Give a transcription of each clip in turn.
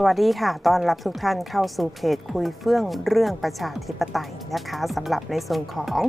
สวัสดีค่ะ ตอนรับทุกท่านเข้าสู่เพจคุยเฟื่องเรื่องประชาธิปไตยนะคะสำหรับในส่วนของ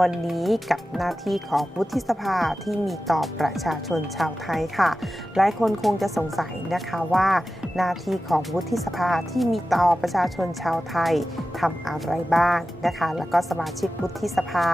วันนี้กับหน้าที่ของวุฒิสภาที่มีต่อประชาชนชาวไทยค่ะ หลายคนคงจะสงสัยนะคะว่า หน้าที่ของวุฒิสภาที่มีต่อประชาชนชาวไทยทำอะไรบ้างนะคะ แล้วก็สมาชิกวุฒิสภา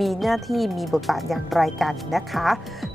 มีหน้าที่มีบทบาทอย่างไรกันนะคะ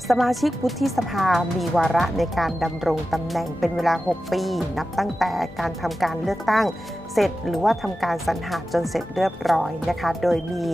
สมาชิกวุฒิสภามีวาระในการดำรงตำแหน่งเป็นเวลา 6 ปี นับตั้งแต่การทำการเลือกตั้งเสร็จ หรือว่าทำการสรรหาจนเสร็จเรียบร้อยนะคะ โดยมี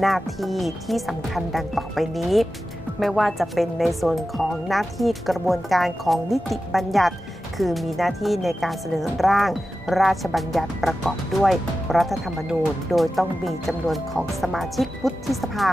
หน้าที่ที่สำคัญดังต่อไปนี้ ไม่ว่าจะเป็นในส่วนของหน้าที่กระบวนการของนิติบัญญัติ คือมีหน้าที่ในการเสนอร่าง ราชบัญญัติประกอบด้วยรัฐธรรมนูญ โดยต้องมีจำนวนของสมาชิกวุฒิสภา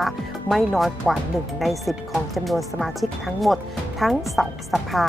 ไม่น้อยกว่า 1 ใน 10 ของจำนวนสมาชิกทั้งหมดทั้ง 2 สภา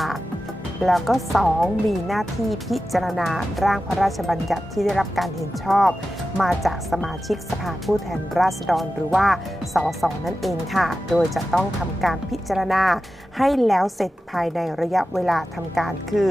แล้วก็ 2 มีหน้าที่พิจารณาร่างพระราชบัญญัติที่ได้รับการเห็นชอบ มาจากสมาชิกสภาผู้แทนราษฎรหรือว่า สส นั่นเองค่ะ โดยจะต้องทำการพิจารณาให้แล้วเสร็จภายในระยะเวลาทำการคือ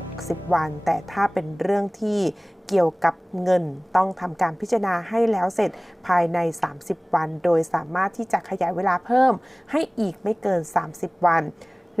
60 วัน แต่ถ้าเป็นเรื่องที่เกี่ยวกับเงินต้องทำการพิจารณาให้แล้วเสร็จภายใน 30 วัน โดยสามารถที่จะขยายเวลาเพิ่มให้อีกไม่เกิน 30 วัน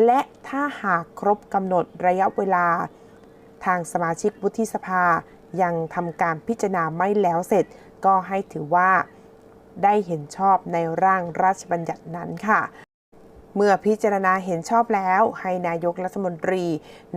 และถ้าหากครบกำหนดระยะเวลา ทางสมาชิกวุฒิสภายังทำการพิจารณาไม่แล้วเสร็จ ก็ให้ถือว่าได้เห็นชอบในร่างราชบัญญัตินั้นค่ะ เมื่อพิจารณาเห็นชอบแล้ว ให้นายกรัฐมนตรี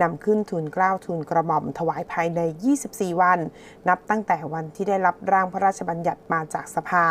นำขึ้นทุนเกล้าทุนกระหม่อมถวายภายใน 24 วัน นับตั้งแต่วันที่ได้รับร่างพระราชบัญญัติมาจากสภา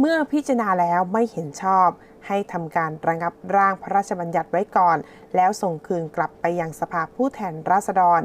เมื่อพิจารณาแล้วไม่เห็นชอบ ให้ทำการระงับร่างพระราชบัญญัติไว้ก่อน แล้วส่งคืนกลับไปยังสภาผู้แทนราษฎร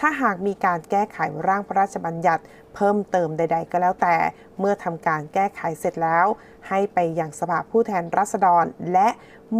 ถ้าหากมีการแก้ไขร่างพระราชบัญญัติ เพิ่มเติมใด ๆ ก็แล้วแต่ เมื่อทำการแก้ไขเสร็จแล้ว ให้ไปยังสภาผู้แทนราษฎร และ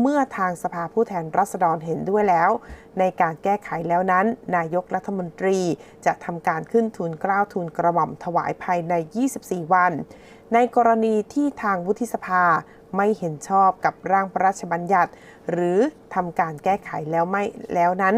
เมื่อทางสภาผู้แทนราษฎรเห็นด้วยแล้ว ในการแก้ไขแล้วนั้น นายกรัฐมนตรีจะทำการขึ้นทุนเกล้าทุนกระหม่อมถวายภายใน 24 วัน ในกรณีที่ทางวุฒิสภาไม่เห็นชอบกับร่างพระราชบัญญัติ หรือทำการแก้ไขแล้วไม่แล้วนั้น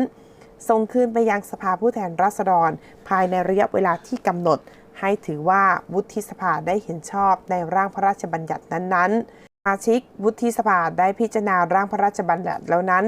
ส่งคืนไปยังสภาผู้แทนราษฎร ภายในระยะเวลาที่กำหนด ให้ถือว่าวุฒิสภาได้เห็นชอบในร่างพระราชบัญญัตินั้นๆสมาชิกวุฒิสภาได้พิจารณาร่างพระราชบัญญัติแล้วนั้น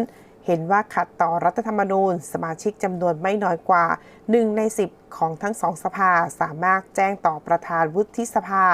เห็นว่าขัดต่อรัฐธรรมนูญ สมาชิกจำนวนไม่น้อยกว่า 1 ใน 10 ของทั้งสองสภาสามารถแจ้งต่อประธานวุฒิสภา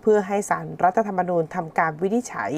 เพื่อให้สารรัฐธรรมนูญทำการวินิจฉัย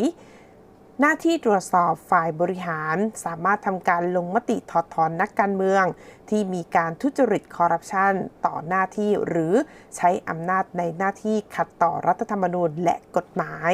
หน้าที่ตรวจสอบฝ่ายบริหาร สามารถทำการลงมติถอดถอนนักการเมือง ที่มีการทุจริตคอร์รัปชันต่อหน้าที่หรือใช้อำนาจในหน้าที่ขัดต่อรัฐธรรมนูญและกฎหมาย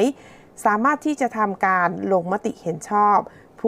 สามารถที่จะทำการลงมติเห็นชอบ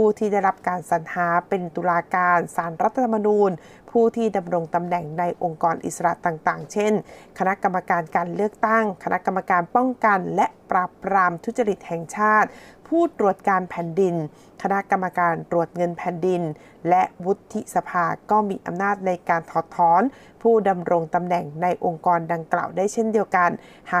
ผู้ที่ได้รับการสรรหาเป็นตุลาการศารรัฐธรรมนูญ ผู้ที่ดำรงตำแหน่งในองค์กรอิสระต่างๆ เช่น คณะกรรมการการเลือกตั้ง คณะกรรมการป้องกันและปราบปรามทุจริตแห่งชาติ ผู้ตรวจการแผ่นดิน คณะกรรมการตรวจเงินแผ่นดิน และวุฒิสภาก็มีอำนาจในการถอดถอน ผู้ดำรงตำแหน่งในองค์กรดังกล่าวได้เช่นเดียวกัน หา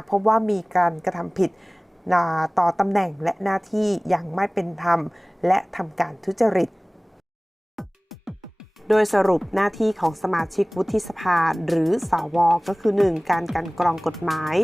กพบว่ามีการกระทำผิด ต่อตำแหน่งและหน้าที่อย่างไม่เป็นธรรม และทำการทุจริต โดยสรุปหน้าที่ของสมาชิกวุฒิสภาหรือสวก็คือ 1. การกันกรองกฎหมาย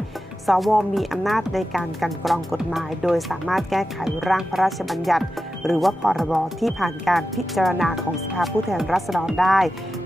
สวมีอำนาจในการกันกรองกฎหมาย โดยสามารถแก้ไขร่างพระราชบัญญัติ หรือว่าพรบที่ผ่านการพิจารณาของสภาผู้แทนราษฎรได้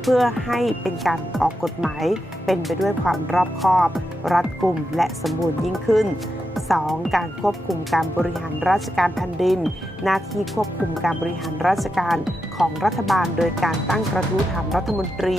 เพื่อให้เป็นการออกกฎหมาย เป็นไปด้วยความรอบคอบ รัดกุมและสมบูรณ์ยิ่งขึ้น 2. การควบคุมการบริหารราชการแผ่นดิน หน้าที่ควบคุมการบริหารราชการของรัฐบาล โดยการตั้งกระทู้ถามรัฐมนตรี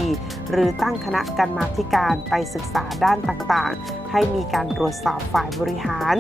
หรือตั้งคณะกรรมาการไปศึกษาด้านต่างๆ ให้มีการตรวจสอบฝ่ายบริหาร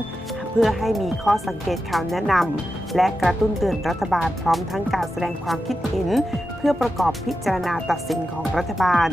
เพื่อให้มีข้อสังเกตข่าวแนะนำและกระตุ้นเตือนรัฐบาลพร้อมทั้งการแสดงความคิดเห็น เพื่อประกอบพิจารณาตัดสินของรัฐบาล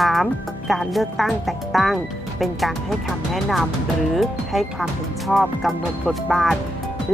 3. การเลือกตั้งแต่งตั้ง เป็นการให้คำแนะนำหรือให้ความเห็นชอบกำหนดบทบาท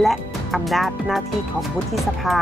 และอำนาจหน้าที่ของวุฒิสภา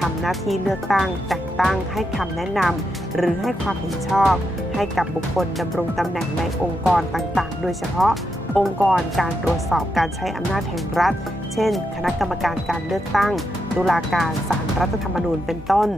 ทำหน้าที่เลือกตั้ง แต่งตั้งให้คำแนะนำหรือให้ความเห็นชอบ ให้กับบุคคลดำรงตำแหน่งในองค์กรต่างๆ โดยเฉพาะองค์กรการตรวจสอบการใช้อำนาจแห่งรัฐ เช่น คณะกรรมการการเลือกตั้ง ตุลาการศาลรรัฐธรรมนูญเป็นต้น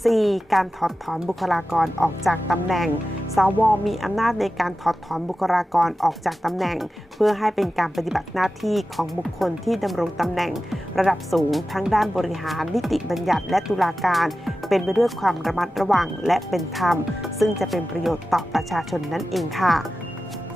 4. การถอดถอนบุคลากรออกจากตำแหน่ง สว มีอำนาจในการถอดถอนบุคลากรออกจากตำแหน่ง เพื่อให้เป็นการปฏิบัติหน้าที่ของบุคคลที่ดำรงตำแหน่ง ระดับสูงทั้งด้านบริหารนิติบัญญัติและตุลาการ เป็นไปด้วยความระมัดระวังและเป็นธรรม ซึ่งจะเป็นประโยชน์ต่อประชาชนนั่นเองค่ะ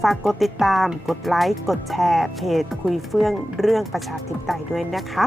ฝากกดติดตาม กดไลค์ กดแชร์ เพจ คุยเฟื่องเรื่องประชาธิปไตยด้วยนะคะ